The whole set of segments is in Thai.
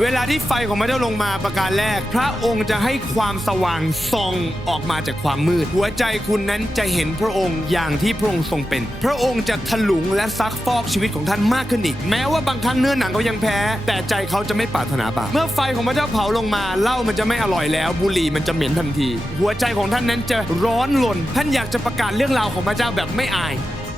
เวลาที่ไฟของพระเจ้าลงมาประการแรก พระองค์จะให้ความสว่างส่องออกมาจากความมืด หัวใจคุณนั้นจะเห็นพระองค์อย่างที่พระองค์ทรงเป็น พระองค์จะถลุงและซักฟอกชีวิตของท่านมากขึ้นอีก แม้ว่าบางครั้งเนื้อหนังเขายังแพ้ แต่ใจเขาจะไม่ปรารถนาบาปเมื่อไฟของพระเจ้าเผาลงมาเหล้ามันจะไม่อร่อยแล้ว บุหรี่มันจะเหม็นทันที หัวใจของท่านนั้นจะร้อนรนท่านอยากจะประกาศเรื่องราวของพระเจ้าแบบไม่อาย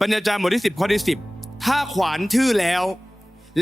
ปัญญาจารย์บทที่ 10 ข้อที่ 10 ถ้าขวานทื่อแล้ว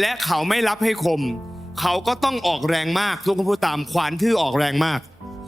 และเขาไม่รับให้คม เขาก็ต้องออกแรงมากทุกคนพูดตามขวานทื่อออกแรงมาก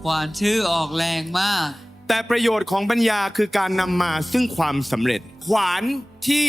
ขวานชื่อออกแรงมาก แต่ประโยชน์ของปัญญาคือการนำมาซึ่งความสำเร็จ ขวานที่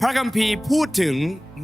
พระคัมภีร์พูดถึง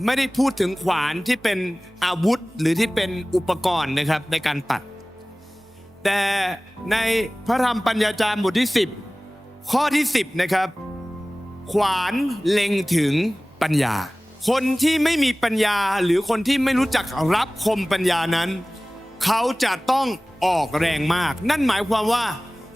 ไม่ได้พูดถึงขวานที่เป็นอาวุธหรือที่เป็นอุปกรณ์นะครับในการตัด แต่ในพระธรรมปัญญาจารย์บทที่ 10 ข้อที่ 10 นะครับ ขวานเล็งถึงปัญญา คนที่ไม่มีปัญญาหรือคนที่ไม่รู้จักรับคมปัญญานั้น เขาจะต้องออกแรงมาก นั่นหมายความว่า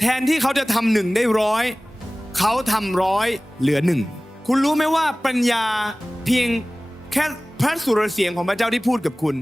แทนที่เขาจะทำหนึ่งได้ร้อยเขาทำร้อยเหลือหนึ่งคุณรู้ไหมว่าปัญญาเพียงแค่พระสุรเสียงของพระเจ้าที่พูดกับคุณ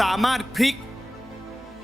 สามารถพลิก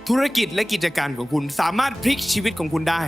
ธุรกิจและกิจการของคุณ สามารถพลิกชีวิตของคุณได้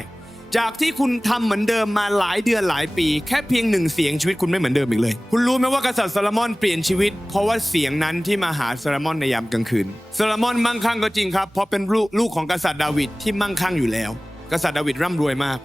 จากที่คุณทำเหมือนเดิมมาหลายเดือนหลายปี แค่เพียงหนึ่งเสียงชีวิตคุณไม่เหมือนเดิมอีกเลย คุณรู้ไหมว่ากษัตริย์ซโลมอนเปลี่ยนชีวิต เพราะว่าเสียงนั้นที่มาหาซโลมอนในยามกลางคืนซโลมอนมั่งคั่งก็จริงครับเพราะเป็นลูกของกษัตริย์ดาวิดที่มั่งคั่งอยู่แล้ว กษัตริย์ดาวิดร่ำรวยมาก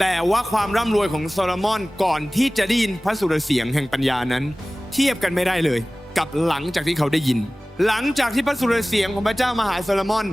แต่ว่าความร่ำรวยของซโลมอนก่อนที่จะได้ยินพระสุรเสียงแห่งปัญญานั้น เทียบกันไม่ได้เลย กับหลังจากที่เขาได้ยิน หลังจากที่พระสุรเสียงของพระเจ้ามาหาซโลมอน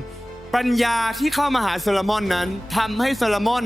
ปัญญาที่เข้ามาหาโซโลมอนนั้นทำให้โซโลมอน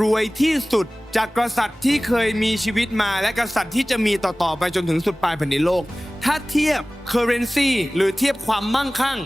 รวยที่สุดจากกษัตริย์ที่เคยมีชีวิตมาและกษัตริย์ที่จะมีต่อๆไปจนถึงสุดปลายแผ่นดินโลก ถ้าเทียบ currency หรือเทียบความมั่งคั่ง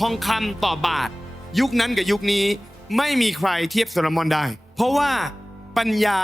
ทองคำต่อบาท ยุคนั้นกับยุคนี้ไม่มีใครเทียบโซโลมอนได้ เพราะว่าปัญญา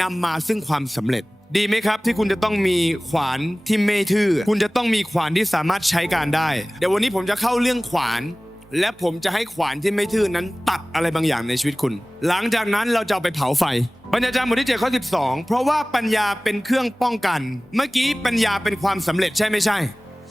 นำมาซึ่งความสำเร็จ ดีไหมครับ ที่คุณจะต้องมีขวานที่ไม่ทื่อ คุณจะต้องมีขวานที่สามารถใช้การได้ เดี๋ยววันนี้ผมจะเข้าเรื่องขวาน และผมจะให้ขวานที่ไม่ทื่อนั้นตัดอะไรบางอย่างในชีวิตคุณ หลังจากนั้นเราจะเอาไปเผาไฟปัญญาจารย์บทที่7ข้อ12 เพราะว่าปัญญาเป็นเครื่องป้องกัน เมื่อกี้ปัญญาเป็นความสำเร็จใช่ไม่ใช่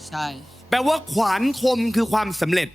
ใช่ แปลว่าขวานคมคือความสำเร็จ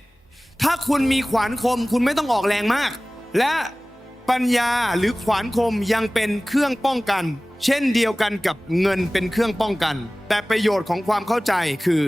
ถ้าคุณมีขวานคมคุณไม่ต้องออกแรงมาก และปัญญาหรือขวานคมยังเป็นเครื่องป้องกัน เช่นเดียวกันกับเงินเป็นเครื่องป้องกัน แต่ประโยชน์ของความเข้าใจคือ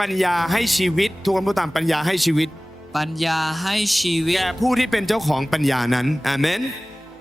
ปัญญาให้ชีวิตทุกคนพูดตามปัญญาให้ชีวิต ปัญญาให้ชีวิต แก่ผู้ที่เป็นเจ้าของปัญญานั้นอาเมน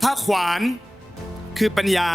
ถ้าขวานคือปัญญา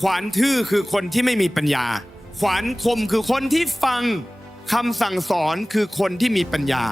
ขวานทื่อคือคนที่ไม่มีปัญญา ขวานคมคือคนที่ฟังคำสั่งสอนคือคนที่มีปัญญา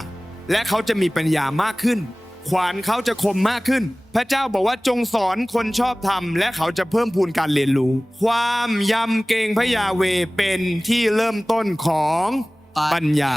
และเขาจะมีปัญญามากขึ้น ขวานเขาจะคมมากขึ้น พระเจ้าบอกว่าจงสอนคนชอบธรรม และเขาจะเพิ่มพูนการเรียนรู้ ความยำเกรงพระยาเวเป็นที่เริ่มต้นของปัญญา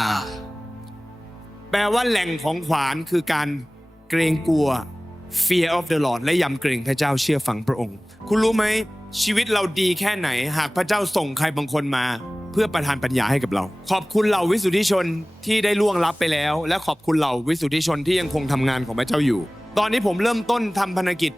ลว่าแหล่งของขวานคือการเกรงกลัว fear of the Lord และยำเกรงพระเจ้าเชื่อฟังพระองค์ คุณรู้ไหมชีวิตเราดีแค่ไหน หากพระเจ้าส่งใครบางคนมา เพื่อประทานปัญญาให้กับเรา ขอบคุณเหล่าวิสุทธิชนที่ได้ล่วงลับไปแล้ว และขอบคุณเหล่าวิสุทธิชนที่ยังคงทำงานของพระเจ้าอยู่ ตอนนี้ผมเริ่มต้นทำภารกิจ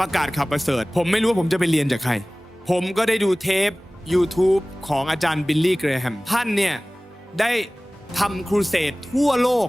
ประกาศข่าวประเสริฐ ผมไม่รู้ว่าผมจะไปเรียนจากใคร ผมก็ได้ดูเทป YouTube ของอาจารย์บิลลี่เกรแฮมท่านเนี่ยได้ ทำครูเสดทั่วโลก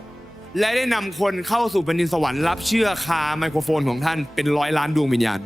และได้นำคนเข้าสู่แผ่นดินสวรรค์รับเชื่อคาไมโครโฟนของท่านเป็นร้อยล้านดวงวิญญาณ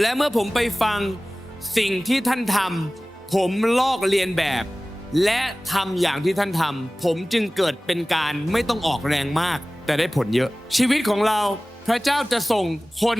และเมื่อผมไปฟังสิ่งที่ท่านทำผมลอกเลียนแบบ และทำอย่างที่ท่านทำผมจึงเกิดเป็นการไม่ต้องออกแรงมาก แต่ได้ผลเยอะ ชีวิตของเราพระเจ้าจะส่งคน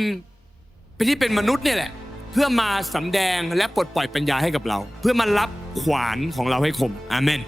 ไปที่เป็นมนุษย์เนี่ยแหละ เพื่อมาสำแดงและปลดปล่อยปัญญาให้กับเรา เพื่อมารับขวานของเราให้คมอาเมน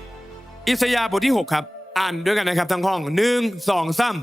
อิสยาห์บทที่ 6 ครับ อ่านด้วยกันนะครับทั้งห้องหนึ่งสองสาม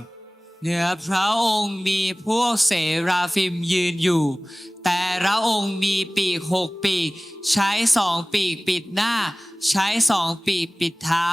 เหนือพระองค์มีพวกเสราฟิมยืนอยู่ แต่พระองค์มีปีกหกปีก ใช้สองปีกปิดหน้า ใช้สองปีกปิดเท้า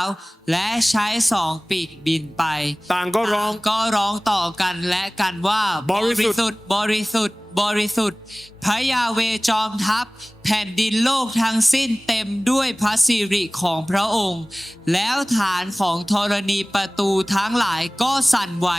และใช้สองปีกบินไปต่างก็ร้องก็ร้องต่อกันและกันว่าบริสุทธิ์ทธิ์บริสุทธิ์ บริสุทธิ์ พระยาเวจอมทัพ แผ่นดินโลกทั้งสิ้นเต็มด้วยพระสิริของพระองค์ แล้วฐานของธรณีประตูทั้งหลายก็สั่นไหว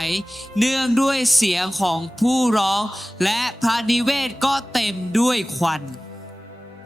เนื่องด้วยเสียงของผู้ร้อง และพระนิเวศก็เต็มด้วยควัน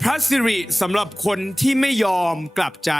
พระสิริสำหรับคนที่ไม่ยอมกลับใจ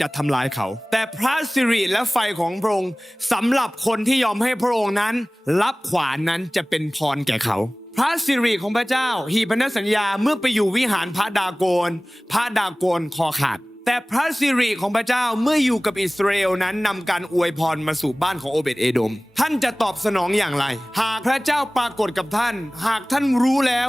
จะทำลายเขา แต่พระสิริและไฟของพระองค์สำหรับคนที่ยอมให้พระองค์นั้น รับขวานนั้นจะเป็นพรแก่เขา พระสิริของพระเจ้า หีบพันธสัญญาเมื่อไปอยู่วิหารพระดาโกน พระดาโกนคอขาด แต่พระสิริของพระเจ้าเมื่ออยู่กับอิสราเอลนั้นนำการอวยพรมาสู่บ้านของโอเบตเอโดม ท่านจะตอบสนองอย่างไร หากพระเจ้าปรากฏกับท่าน หากท่านรู้แล้ว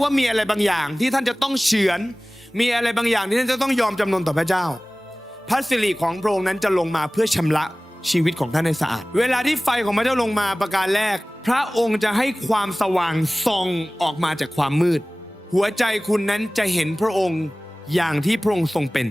ว่ามีอะไรบางอย่างที่ท่านจะต้องเฉือน มีอะไรบางอย่างที่ท่านจะต้องยอมจำนนต่อพระเจ้า พระสิริของพระองค์นั้นจะลงมาเพื่อชำระชีวิตของท่านให้สะอาด เวลาที่ไฟของพระเจ้าลงมาประการแรก พระองค์จะให้ความสว่างส่องออกมาจากความมืด หัวใจคุณนั้นจะเห็นพระองค์อย่างที่พระองค์ทรงเป็น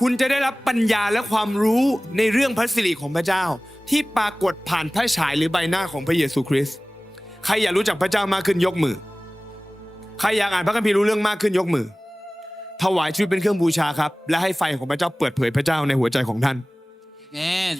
คุณจะได้รับปัญญาและความรู้ในเรื่องพระสิริของพระเจ้า ที่ปรากฏผ่านพระฉายหรือใบหน้าของพระเยซูคริสต์ใครอยากรู้จักพระเจ้ามากขึ้นยกมือ ใครอยากอ่านพระคัมภีร์รู้เรื่องมากขึ้นยกมือ ถวายชีวิตเป็นเครื่องบูชาครับ และให้ไฟของพระเจ้าเปิดเผยพระเจ้าในหัวใจของท่านเมน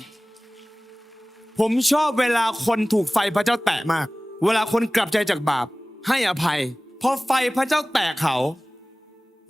ผมชอบเวลาคนถูกไฟพระเจ้าแตะมาก เวลาคนกลับใจจากบาป ให้อภัย พอไฟพระเจ้าแตะเขา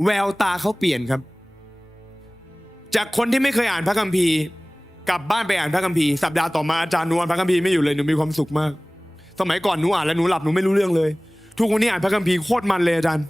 แววตาเขาเปลี่ยนครับ จากคนที่ไม่เคยอ่านพระคัมภีร์ กลับบ้านไปอ่านพระคัมภีร์สัปดาห์ต่อมาอาจารย์หนูอ่านพระคัมภีร์ไม่อยู่เลยหนูมีความสุขมาก สมัยก่อนหนูอ่านแล้วหนูหลับหนูไม่รู้เรื่องเลย ทุกวันนี้อ่านพระคัมภีร์โคตรมันเลยอาจารย์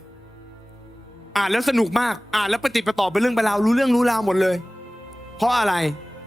อ่านแล้วสนุกมากอ่านแล้วปฏิประต่อเป็นเรื่องเป็นราวรู้เรื่องรู้ราวหมดเลย เพราะอะไร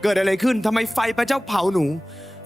เกิดอะไรขึ้นทำไมไฟพระเจ้าเผาหนู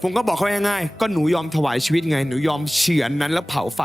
ผมก็บอกเขาง่ายๆก็หนูยอมถวายชีวิตไง หนูยอมเฉือนนั้นแล้วเผาไฟ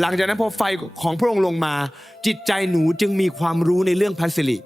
หลังจากนั้นพอไฟของพระองค์ลงมา จิตใจหนูจึงมีความรู้ในเรื่องพัสริ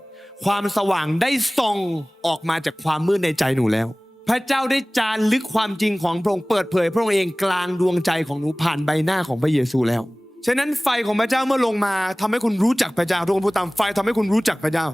ความสว่างได้ส่องออกมาจากความมืดในใจหนูแล้ว พระเจ้าได้จารึกความจริงของพระองค์เปิดเผย พระองค์เองกลางดวงใจของหนูผ่านใบหน้าของพระเยซูแล้ว ฉะนั้นไฟของพระเจ้าเมื่อลงมาทำให้คุณรู้จักพระเจ้าทุกคนพูดตามไฟทำให้คุณรู้จักพระเจ้า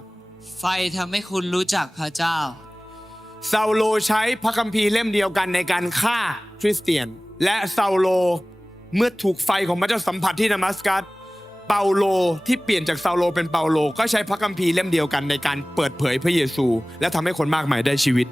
ไฟทำให้คุณรู้จักพระเจ้า ซาโลใช้พระคัมภีร์เล่มเดียวกันในการฆ่าคริสเตียน และซาโลเมื่อถูกไฟของพระเจ้าสัมผัสที่ดามัสกัสเปาโลที่เปลี่ยนจากซาโลเป็นเปาโล ก็ใช้พระคัมภีร์เล่มเดียวกันในการเปิดเผยพระเยซู และทำให้คนมากมายได้ชีวิต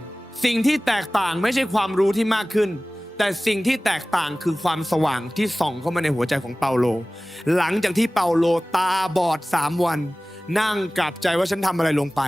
สิ่งที่แตกต่างไม่ใช่ความรู้ที่มากขึ้น แต่สิ่งที่แตกต่างคือความสว่างที่ส่องเข้ามาในหัวใจของเปาโล หลังจากที่เปาโลตาบอดสามวัน นั่งกลับใจว่าฉันทำอะไรลงไป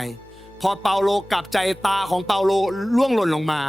พอเปาโลกลับใจตาของเปาโลล่วงหล่นลงมา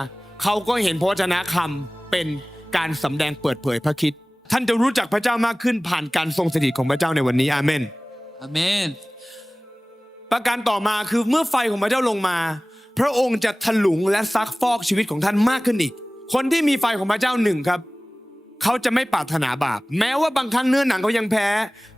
เขาก็เห็นพระวจนะคำเป็นการสำแดงเปิดเผยพระคิดท่านจะรู้จักพระเจ้ามากขึ้นผ่านการทรงสถิตของพระเจ้าในวันนี้อาเมนอาเมน ประการต่อมาคือเมื่อไฟของพระเจ้าลงมา พระองค์จะถลุงและซักฟอกชีวิตของท่านมากขึ้นอีก คนที่มีไฟของพระเจ้าหนึ่งครับ เขาจะไม่ปรารถนาบาป แม้ว่าบางครั้งเนื้อหนังเขายังแพ้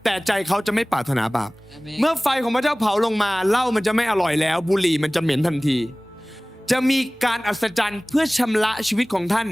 แต่ใจเขาจะไม่ปรารถนาบาปอาเมนเมื่อไฟของพระเจ้าเผาลงมาเหล้ามันจะไม่อร่อยแล้ว บุหรี่มันจะเหม็นทันที จะมีการอัศจรรย์เพื่อชำระชีวิตของท่าน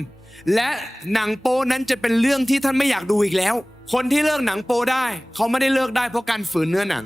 และหนังโป้นั้นจะเป็นเรื่องที่ท่านไม่อยากดูอีกแล้ว คนที่เลิกหนังโป้ได้ เขาไม่ได้เลิกได้เพราะการฝืนเนื้อหนัง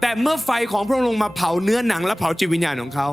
แต่เมื่อไฟของพระองค์ลงมาเผาเนื้อหนังและเผาจิตวิญญาณของเขา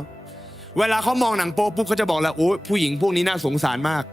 เวลาเขามองหนังโป๊ปุ๊บเขาจะบอกแล้วโอ้ยผู้หญิงพวกนี้น่าสงสารมาก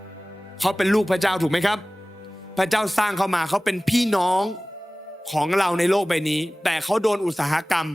เขาเป็นลูกพระเจ้าถูกไหมครับ พระเจ้าสร้างเขามาเขาเป็นพี่น้องของเราในโลกใบนี้ แต่เขาโดนอุตสาหกรรม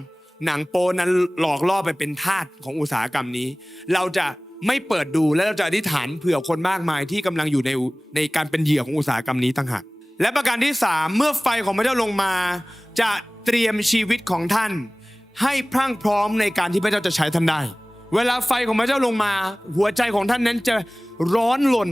หนังโปนั้นหลอกล่อไปเป็นทาสของอุตสาหกรรมนี้ เราจะไม่เปิดดูและเราจะอธิษฐานเผื่อคนมากมายที่กำลังอยู่ในในการเป็นเหยื่อของอุตสาหกรรมนี้ต่างหากและประการที่สามเมื่อไฟของพระเจ้าลงมา จะเตรียมชีวิตของท่าน ให้พรั่งพร้อมในการที่พระเจ้าจะใช้ท่านได้ เวลาไฟของพระเจ้าลงมา หัวใจของท่านนั้นจะร้อนรน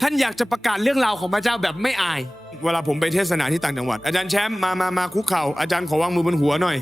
ท่านอยากจะประกาศเรื่องราวของพระเจ้าแบบไม่อาย เวลาผมไปเทศนาที่ต่างจังหวัดอาจารย์แชมป์มามามาคุกเข่าอาจารย์ขอวางมือบนหัวหน่อย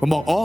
ผมบอกอ๋อ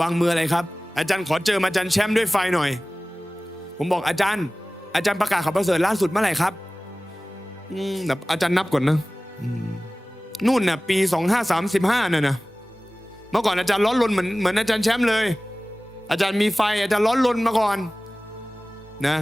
วางมืออะไรครับ อาจารย์ขอเจออาจารย์แชมป์ด้วยไฟหน่อย ผมบอกอาจารย์ อาจารย์ประกาศข่าวประเสริฐล่าสุดเมื่อไหร่ครับอืมแบบอาจารย์นับก่อนนะอืมนู่นน่ะปีสองห้าสามสิบห้าน่ะนะเมื่อก่อนอาจารย์ร้อนรนเหมือนเหมือนอาจารย์แชมป์เลย อาจารย์มีไฟอาจารย์ร้อนรนมาก่อนนะ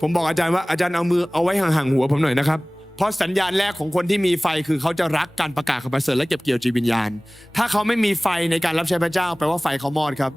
ผมบอกอาจารย์ว่าอาจารย์เอามือเอาไว้ห่างๆหัวผมหน่อยนะครับ เพราะสัญญาณแรกของคนที่มีไฟคือเขาจะรักการประกาศข่าวประเสริฐและเก็บเกี่ยวจิตวิญญาณ ถ้าเขาไม่มีไฟในการรับใช้พระเจ้าแปลว่าไฟเขามอดครับ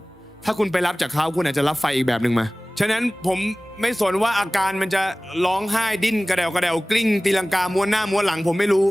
ถ้าคุณไปรับจากเขาคุณอาจจะรับไฟอีกแบบหนึ่งมา ฉะนั้นผมไม่สนว่าอาการมันจะร้องไห้ดิ้นกระเดวกระเดวกลิ้ง ตีลังกาม้วนหน้าม้วนหลังผมไม่รู้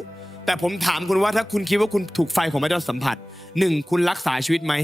แต่ผมถามคุณว่าถ้าคุณคิดว่าคุณถูกไฟของพระเจ้าสัมผัสหนึ่งคุณรักษาชีวิตไหม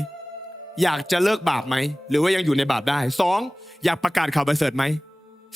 อยากจะเลิกบาปไหมหรือว่ายังอยู่ในบาปได้สองอยากประกาศข่าวประเสริฐไหม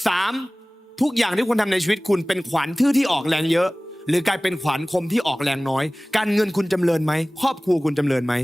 สามทุกอย่างที่คุณทำในชีวิตคุณเป็นขวัญทื่อที่ออกแรงเยอะ หรือกลายเป็นขวานคมที่ออกแรงน้อย การเงินคุณจำเริญไหมครอบครัวคุณจำเริญไหม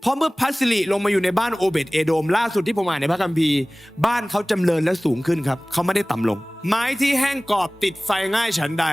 เพราะเมื่อพัสลิลงมาอยู่ในบ้านโอเบตเอโดมล่าสุดที่ผมอ่านในพระคัมภีร์บ้านเขาจำเริญและสูงขึ้นครับเขาไม่ได้ต่ำลง ไม้ที่แห้งกรอบติดไฟง่ายฉันใด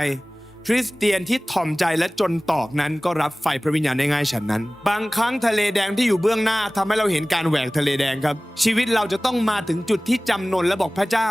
คริสเตียนที่ถ่อมใจและจนตอกนั้นก็รับไฟพระวิญญาณได้ง่ายฉันนั้น บางครั้งทะเลแดงที่อยู่เบื้องหน้าทำให้เราเห็นการแหวกทะเลแดงครับ ชีวิตเราจะต้องมาถึงจุดที่จำนนและบอกพระเจ้า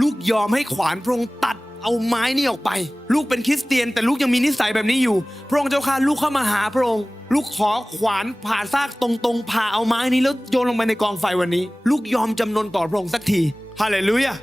ลูกยอมให้ขวานพระองค์ตัดเอาไม้นี่ออกไป ลูกเป็นคริสเตียน แต่ลูกยังมีนิสัยแบบนี้อยู่ พระองค์เจ้าค่ะลูกเข้ามาหาพระองค์ ลูกขอขวานผ่าซากตรงๆผ่าเอาไม้นี้แล้วโยนลงไปในกองไฟวันนี้ ลูกยอมจำนนต่อพระองค์สักทีฮาเลลูยา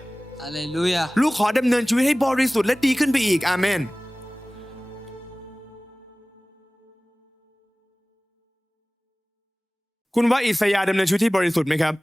ฮาเลลูยาลูกขอดำเนินชีวิตให้บริสุทธิ์และดีขึ้นไปอีกอาเมน คุณว่าอิสยาดำเนินชีวิตที่บริสุทธิ์ไหมครับ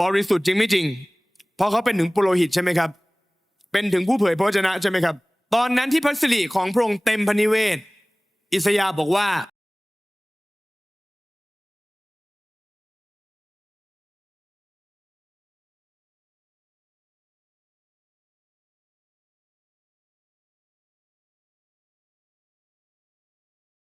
บริสุทธิ์จริงไม่จริง เพราะเขาเป็นถึงปุโรหิตใช่ไหมครับ เป็นถึงผู้เผยพระวจนะใช่ไหมครับ ตอนนั้นที่พระสิริของพระองค์เต็มพระนิเวศ อิสยาบอกว่า